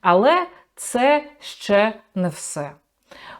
Але це ще не все.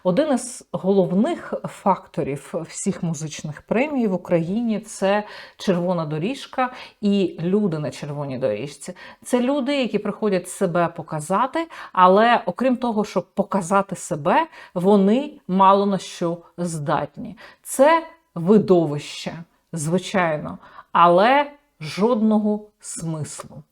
Один із головних факторів всіх музичних премій в Україні це червона доріжка і люди на червоній доріжці. Це люди, які приходять себе показати, але окрім того, щоб показати себе, вони мало на що здатні. Це видовище, звичайно, але жодного смислу.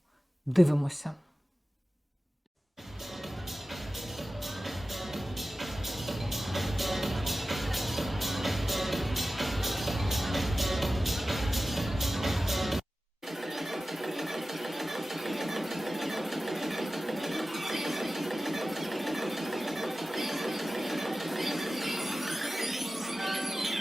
Дивимося.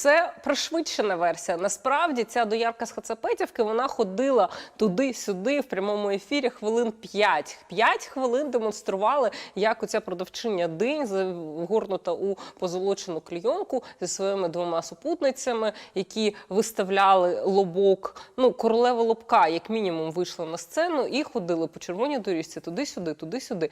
Це пришвидшена версія. Насправді ця доярка з Хацапетівки вона ходила туди-сюди в прямому ефірі хвилин 5. 5 хвилин демонстрували, як оця продавчиня динь загорнута у позолочену клійонку зі своїми двома супутницями, які виставляли лобок. Ну, королева лобка, як мінімум, вийшла на сцену і ходили по червоній доріжці туди-сюди, туди-сюди.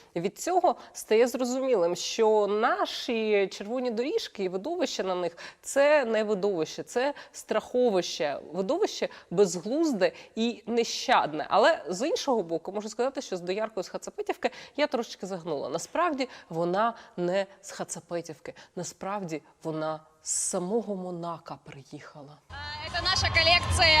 Від цього стає зрозумілим, що наші червоні доріжки і видовище на них це не видовище, це страховище, видовище безглузде і нещадне. Але з іншого боку, можу сказати, що з дояркою з Хацапетівки я трошечки загнула. Насправді вона не з Хацапетівки, насправді вона з самого Монака приїхала. Это наша коллекция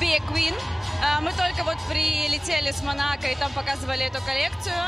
Be a Queen. А, Мы только вот прилетели с Монако и там показывали эту коллекцию.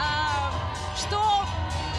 А, Что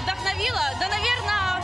вдохновило? Да, наверное,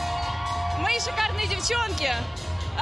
мои шикарные девчонки.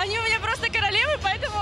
Они у меня просто королевы, поэтому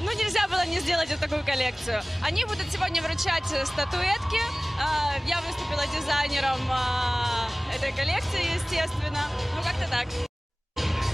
ну, нельзя было не сделать вот такую коллекцию. Они будут сегодня вручать статуэтки. А, Я выступила дизайнером а, этой коллекции, естественно. Ну, как-то так.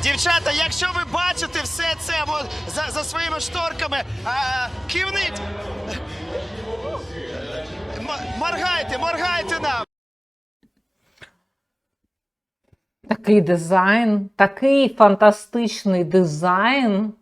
Дівчата, якщо ви бачите все це от, за, за своїми шторками, а, кивніть. М- моргайте, моргайте нам. Такий дизайн, такий фантастичний дизайн,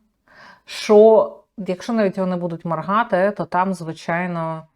що якщо навіть вони будуть моргати, то там, звичайно,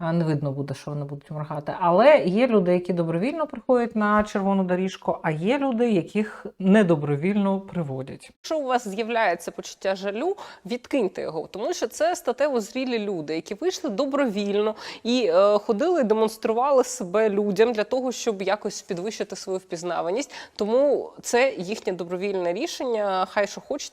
не видно буде, що вони будуть моргати. Але є люди, які добровільно приходять на червону доріжку, а є люди, яких недобровільно приводять. Якщо у вас з'являється почуття жалю, відкиньте його, тому що це статево зрілі люди, які вийшли добровільно і е, ходили демонстрували себе людям для того, щоб якось підвищити свою впізнаваність. Тому це їхнє добровільне рішення. Хай що хочуть,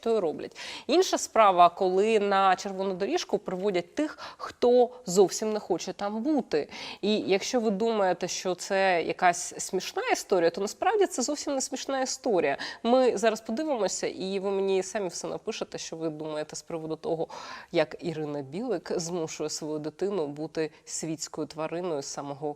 то і роблять. Інша справа, коли на червону доріжку приводять тих, хто зовсім не хоче там бути. І якщо ви думаєте, що це якась смішна історія, то насправді це зовсім не смішна історія. Ми зараз подивимося, і ви мені самі все напишете, що ви думаєте з приводу того, як Ірина Білик змушує свою дитину бути світською твариною самого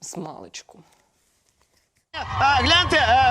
змалечку. А, гляньте, е,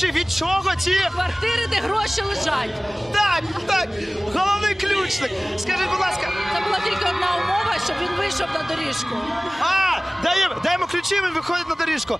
ключі від чого ті? Квартири, де гроші лежать. Так, так, головний ключник. Скажіть, будь ласка, Це була тільки одна умова, щоб він вийшов на доріжку. а, даємо, даємо ключі, він виходить на доріжку.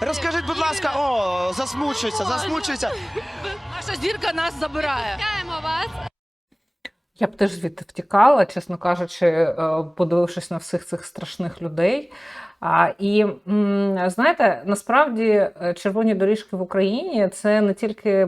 Розкажіть, будь ласка, о, засмучується, засмучується. Наша зірка нас забирає. Я б теж звідти втікала, чесно кажучи, е, подивившись на всіх цих страшних людей. І знаєте, насправді е, червоні доріжки в Україні це не тільки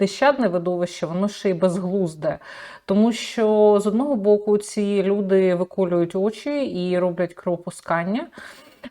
нещадне видовище, воно ще й безглузде. Тому що з одного боку ці люди виколюють очі і роблять кровопускання.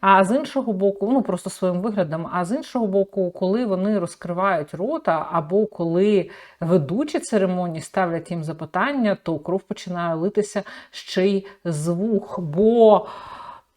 А з іншого боку, ну просто своїм виглядом. А з іншого боку, коли вони розкривають рота, або коли ведучі церемонії ставлять їм запитання, то кров починає литися ще й з вух. Бо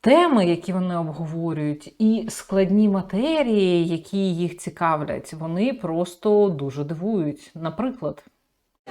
теми, які вони обговорюють, і складні матерії, які їх цікавлять, вони просто дуже дивують. Наприклад.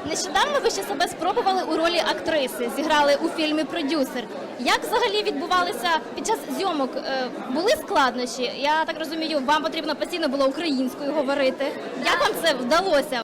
Нещодавно ви ще себе спробували у ролі актриси, зіграли у фільмі Продюсер. Як взагалі відбувалися під час зйомок? Е, Були складнощі? Я так розумію, вам потрібно постійно було українською говорити. Як вам це вдалося?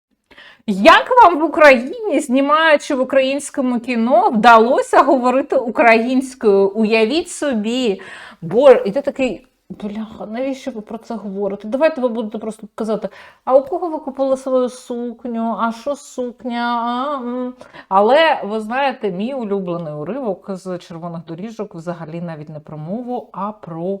Як вам в Україні, знімаючи в українському кіно, вдалося говорити українською? Уявіть собі, бо і ти такий. Бляха, навіщо ви про це говорите? Давайте ви будете просто казати, а у кого ви купили свою сукню? А що сукня? А, м». Але ви знаєте, мій улюблений уривок з червоних доріжок взагалі навіть не про мову, а про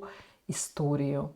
історію.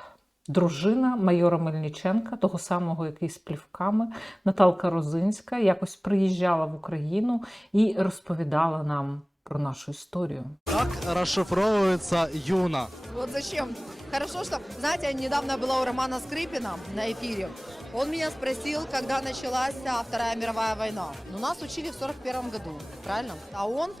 Дружина майора Мельниченка, того самого, який з плівками, Наталка Розинська, якось приїжджала в Україну і розповідала нам про нашу історію. Как расшифровывается Юна? Вот зачем? Хорошо, что, знаете, недавно была у Романа Скрипина на эфире. Он меня спросил, когда началась а, Вторая мировая война. Ну, нас учили в 41 году, правильно? А он в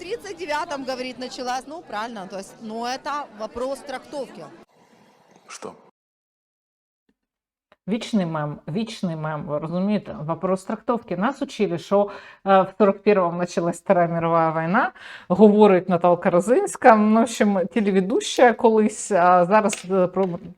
39-м говорит, началась, ну, правильно, то есть, ну, это вопрос трактовки. Вічний мем, вічний мем, ви розумієте? Вопрос трактовки. Нас учили, що е, в 41-му почалась Вторая мирова війна, говорить Наталка Розинська, ну, в телеведуща колись, а зараз е,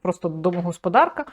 просто домогосподарка.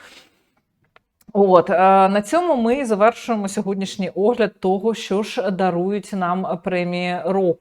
От е, на цьому ми завершуємо сьогоднішній огляд того, що ж дарують нам премії року.